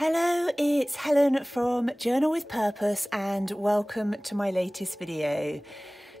Hello, it's Helen from Journal with Purpose and welcome to my latest video.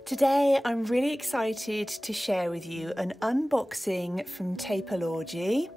Today I'm really excited to share with you an unboxing from Taperlogy.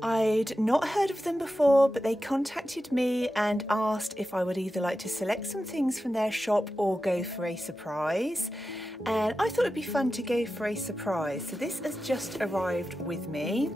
I'd not heard of them before, but they contacted me and asked if I would either like to select some things from their shop or go for a surprise. And I thought it'd be fun to go for a surprise. So this has just arrived with me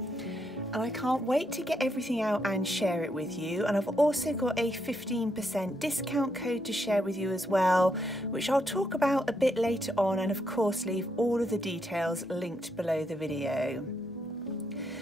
and I can't wait to get everything out and share it with you. And I've also got a 15% discount code to share with you as well, which I'll talk about a bit later on and of course leave all of the details linked below the video.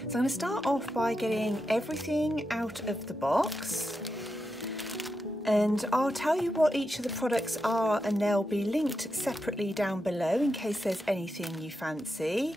So I'm going to start off by getting everything out of the box and I'll tell you what each of the products are and they'll be linked separately down below in case there's anything you fancy.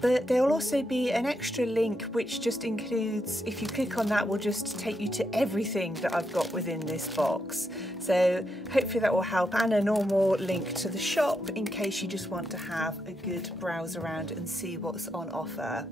But there will also be an extra link which just includes if you click on that will just take you to everything that I've got within this box. So hopefully that will help. And a normal link to the shop in case you just want to have a good browse around and see what's on offer.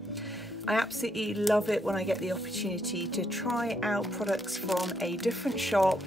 I absolutely love it when I get the opportunity to try out products from a different shop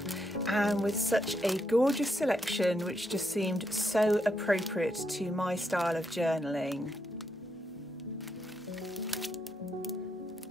and with such a gorgeous selection which just seemed so appropriate to my style of journaling.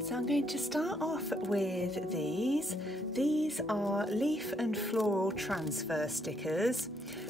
So I'm going to start off with these. These are leaf and floral transfer stickers.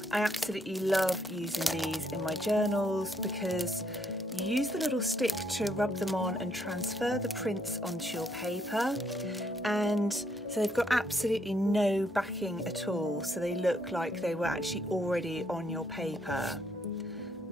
I absolutely love using these in my journals because use the little stick to rub them on and transfer the prints onto your paper. And so they've got absolutely no backing at all. So they look like they were actually already on your paper.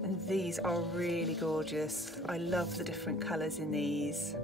And these are really gorgeous. I love the different colours in these.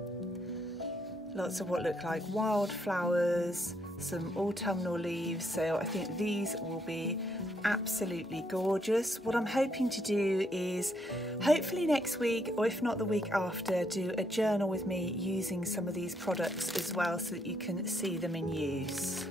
Lots of what look like wildflowers, some autumnal leaves. So I think these will be absolutely gorgeous. What I'm hoping to do is hopefully next week, or if not the week after, do a journal with me using some of these products as well so that you can see them in use.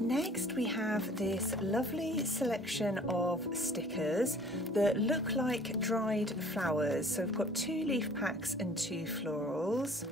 Next we have this lovely selection of stickers that look like dried flowers. So I've got two leaf packs and two florals.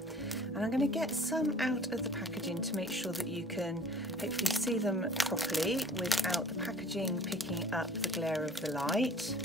And I'm going to get some out of the packaging to make sure that you can hopefully see them properly without the packaging picking up the glare of the light.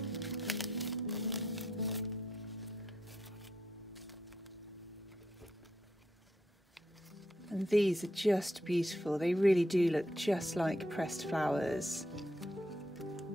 And these are just beautiful. They really do look just like pressed flowers.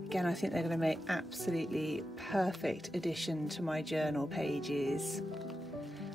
Again, I think they're going to make absolutely perfect addition to my journal pages.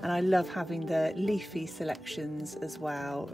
And I love having the leafy selections as well.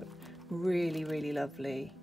Really, really lovely.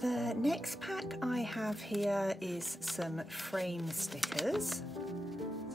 The next pack I have here is some frame stickers.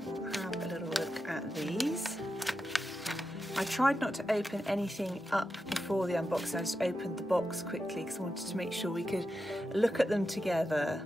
So we'll have a little look at these. I tried not to open anything up before the unboxing, I just opened the box quickly because I wanted to make sure we could look at them together.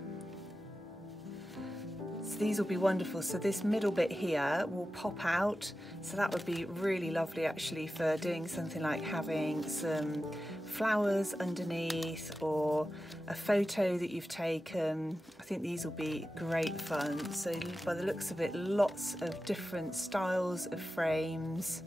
So these will be wonderful. So this middle bit here will pop out. So that would be really lovely actually for doing something like having some flowers underneath or a photo that you've taken. I think these will be great fun. So by the looks of it, lots of different styles of frames.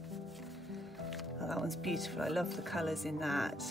Oh, that one's beautiful. I love the colours in that.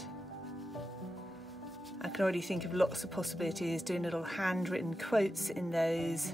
I can already think of lots of possibilities, doing little handwritten quotes in those,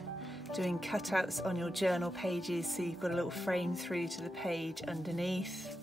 doing cutouts on your journal pages so you've got a little frame through to the page underneath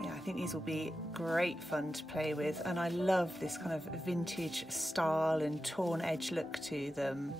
Yeah, I think these will be great fun to play with and I love this kind of vintage style and torn edge look to them.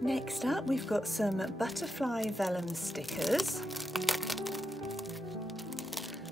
Next up we've got some butterfly vellum stickers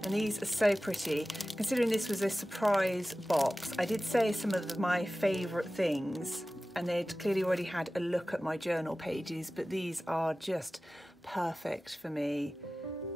and these are so pretty. Considering this was a surprise box, I did say some of my favourite things and they'd clearly already had a look at my journal pages, but these are just perfect for me.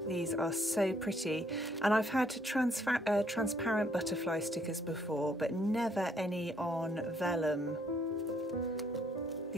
These are so pretty. And I've had uh, transparent butterfly stickers before, but never any on vellum.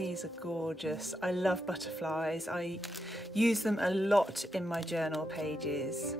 These are gorgeous. I love butterflies. I use them a lot in my journal pages.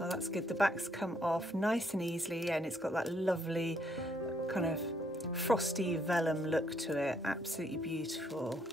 Oh, that's good. The backs come off nice and easily and it's got that lovely kind of frosty vellum look to it. Absolutely beautiful.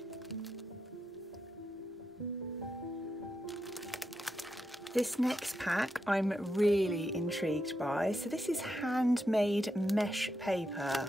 This next pack I'm really intrigued by. So this is handmade mesh paper.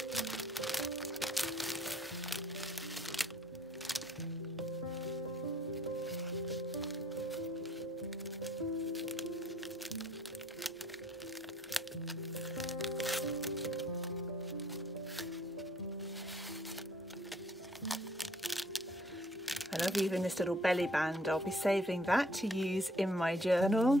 Even this little belly band. I'll be saving that to use in my journal.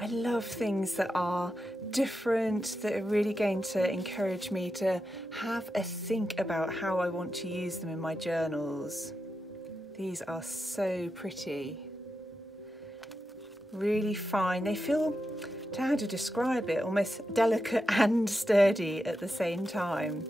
I love things that are different, that are really going to encourage me to have a think about how I want to use them in my journals. These are so pretty. Really fine. They feel, to how to describe it, almost delicate and sturdy at the same time.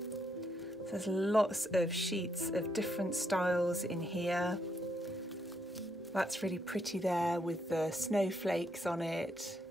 There's lots of sheets of different styles in here. That's really pretty there with the snowflakes on it.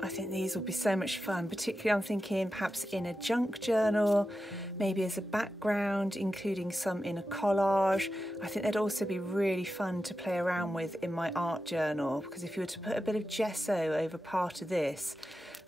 I think these will be so much fun, particularly I'm thinking perhaps in a junk journal, maybe as a background, including some in a collage. I think they'd also be really fun to play around with in my art journal because if you were to put a bit of gesso over part of this,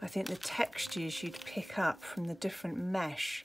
I think the textures you'd pick up from the different mesh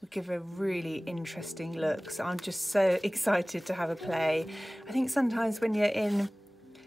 would give a really interesting look. So I'm just so excited to have a play. I think sometimes when you're in,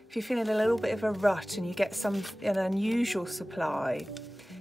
if you're feeling a little bit of a rut and you get some an unusual supply,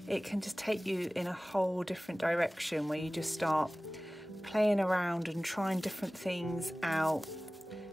it can just take you in a whole different direction where you just start playing around and trying different things out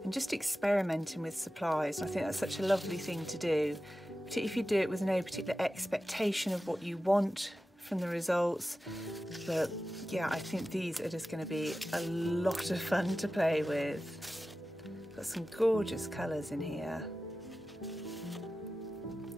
and just experimenting with supplies. I think that's such a lovely thing to do particularly if you do it with no particular expectation of what you want from the results. But yeah, I think these are just going to be a lot of fun to play with. Got some gorgeous colours in here.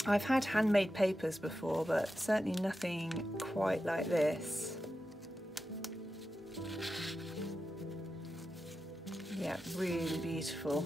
I've had handmade papers before, but certainly nothing quite like this. Yeah, really beautiful.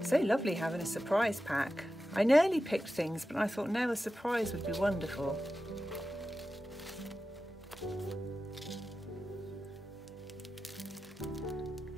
So lovely having a surprise pack. I nearly picked things, but I thought no, a surprise would be wonderful.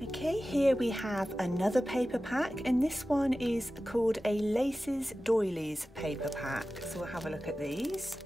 Okay, here we have another paper pack, and this one is called a Laces Doilies paper pack. So we'll have a look at these.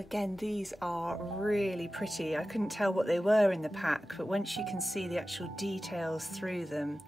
Again, these are really pretty. I couldn't tell what they were in the pack, but once you can see the actual details through them,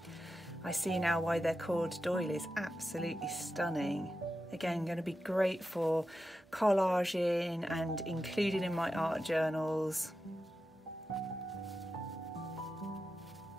I see now why they're called doilies. Absolutely stunning. Again, going to be great for collaging and including in my art journals.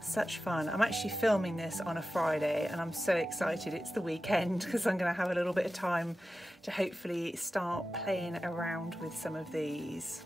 Such fun. I'm actually filming this on a Friday and I'm so excited it's the weekend because I'm going to have a little bit of time to hopefully start playing around with some of these.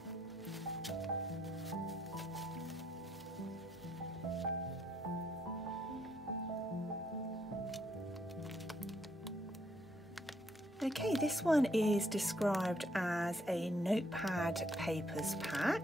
Okay, this one is described as a notepad papers pack.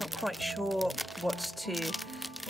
Not quite sure what to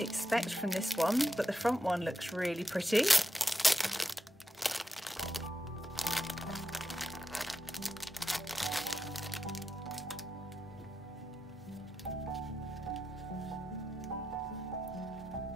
expect from this one, but the front one looks really pretty.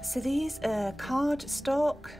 So these are cardstock.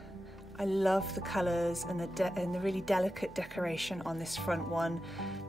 I love the colours and the, and the really delicate decoration on this front one.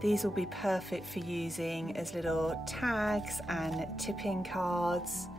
These will be perfect for using as little tags and tipping cards.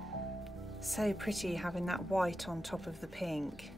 So pretty having that white on top of the pink.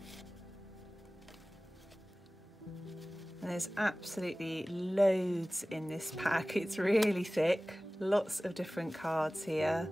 And there's absolutely loads in this pack. It's really thick. Lots of different cards here.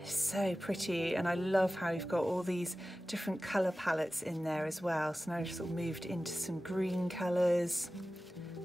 It's so pretty and I love how you've got all these different colour palettes in there as well. So now I've sort of moved into some green colours.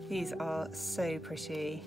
These are so pretty.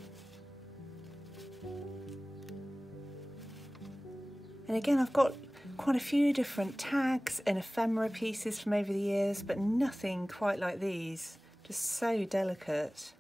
And again, I've got quite a few different tags and ephemera pieces from over the years, but nothing quite like these. Just so delicate.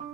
Well,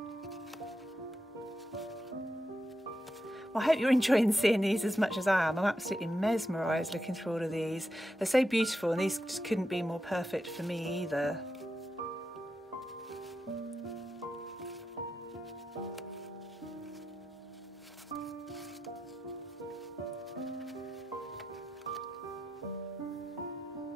I hope you're enjoying seeing these as much as I am. I'm absolutely mesmerised looking through all of these. They're so beautiful and these just couldn't be more perfect for me either.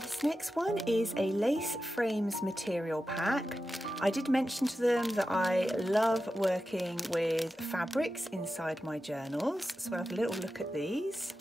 This next one is a lace frames material pack. I did mention to them that I love working with fabrics inside my journals. So I'll have a little look at these.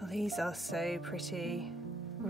Oh, these are so pretty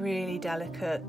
really delicate.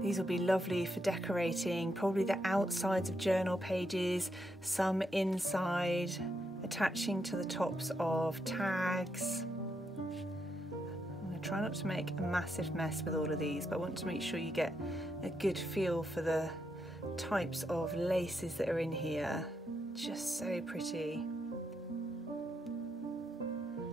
These will be lovely for decorating, probably the outsides of journal pages, some inside, attaching to the tops of tags. I'm going to try not to make a massive mess with all of these, but I want to make sure you get a good feel for the types of laces that are in here. Just so pretty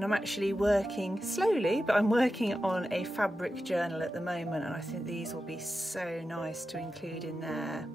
and I'm actually working slowly but I'm working on a fabric journal at the moment and I think these will be so nice to include in there.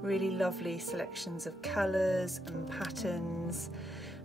Really lovely selections of colours and patterns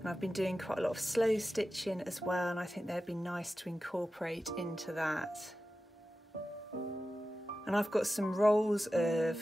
and I've been doing quite a lot of slow stitching as well and I think they'd be nice to incorporate into that. And I've got some rolls of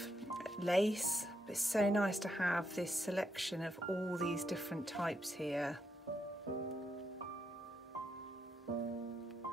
lace but it's so nice to have this selection of all these different types here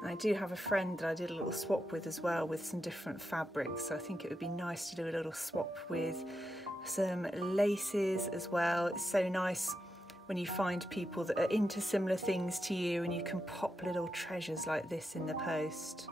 I do have a friend that I did a little swap with as well with some different fabrics so I think it would be nice to do a little swap with some laces as well. It's so nice when you find people that are into similar things to you and you can pop little treasures like this in the post.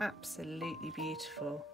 Absolutely beautiful.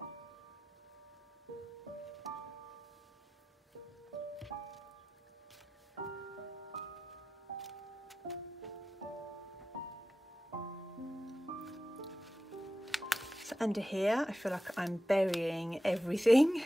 Under here I feel like I'm burying everything.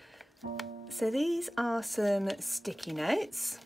so these are some sticky notes.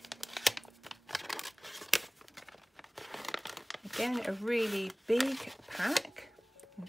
Again, a really big pack.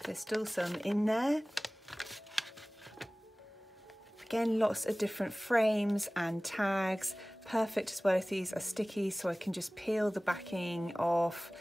There's still some in there. Again, lots of different frames and tags. Perfect as well if these are sticky so I can just peel the backing off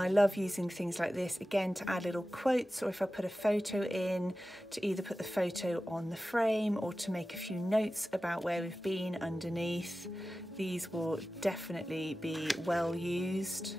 I love using things like this again to add little quotes or if I put a photo in to either put the photo on the frame or to make a few notes about where we've been underneath. These will definitely be well used.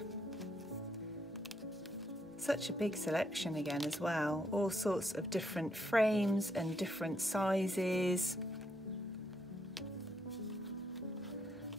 Such a big selection again as well. All sorts of different frames and different sizes.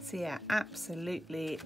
So yeah, absolutely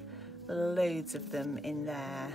loads of them in there.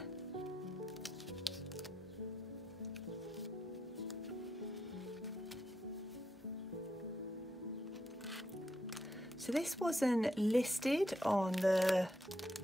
So this wasn't listed on the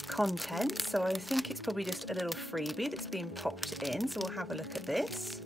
content, so I think it's probably just a little freebie that's been popped in, so we'll have a look at this.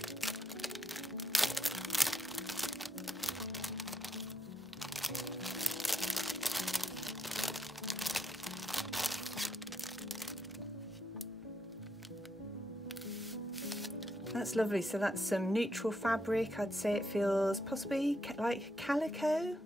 That's lovely. So that's some neutral fabric. I'd say it feels possibly like calico.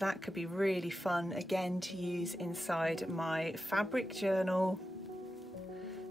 That could be really fun again to use inside my fabric journal.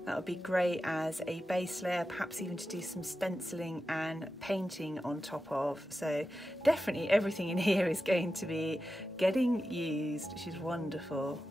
That would be great as a base layer, perhaps even to do some stenciling and painting on top of. So definitely everything in here is going to be getting used, which is wonderful.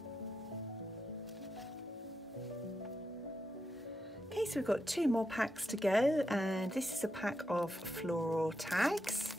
Okay, so we've got two more packs to go and this is a pack of floral tags.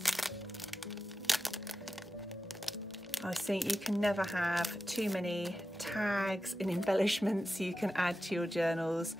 I think you can never have too many tags and embellishments you can add to your journals.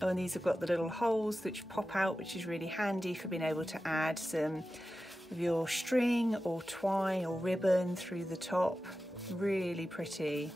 Oh, and these have got the little holes which pop out, which is really handy for being able to add some of your string or twine or ribbon through the top. Really pretty.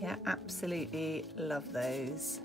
Yeah, absolutely love those.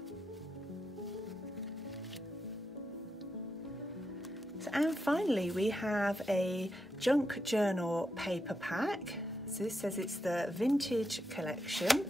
And finally, we have a junk journal paper pack. So this says it's the vintage collection.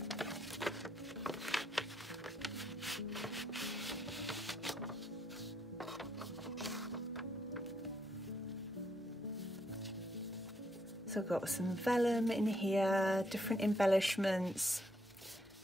So I've got some vellum in here, different embellishments,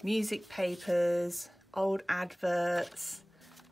music papers, old adverts.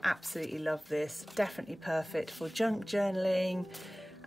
Absolutely love this. Definitely perfect for junk journaling.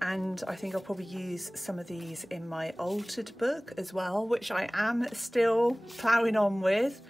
And I think I'll probably use some of these in my altered book as well, which I am still ploughing on with.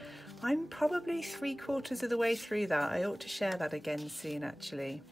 I'm probably three quarters of the way through that. I ought to share that again soon actually.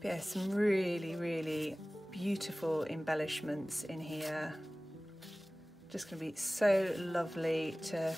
But yeah, some really, really beautiful embellishments in here just going to be so lovely to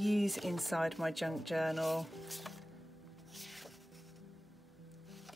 use inside my junk journal.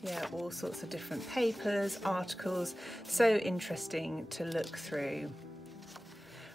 Yeah, all sorts of different papers, articles, so interesting to look through.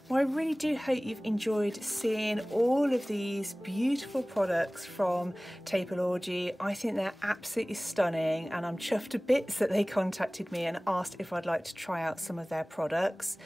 Well, I really do hope you've enjoyed seeing all of these beautiful products from Taperlogy. I think they're absolutely stunning and I'm chuffed to bits that they contacted me and asked if I'd like to try out some of their products.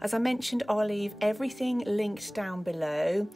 As I mentioned, I'll leave everything linked down below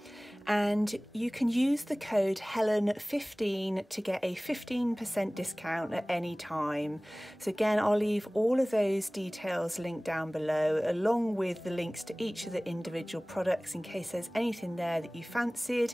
and you can use the code Helen15 to get a 15% discount at any time. So again, I'll leave all of those details linked down below along with the links to each of the individual products in case there's anything there that you fancied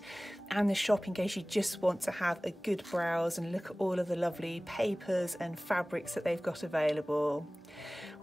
and the shop in case you just want to have a good browse and look at all of the lovely papers and fabrics that they've got available.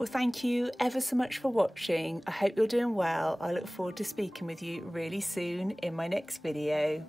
Well, thank you ever so much for watching. I hope you're doing well. I look forward to speaking with you really soon in my next video.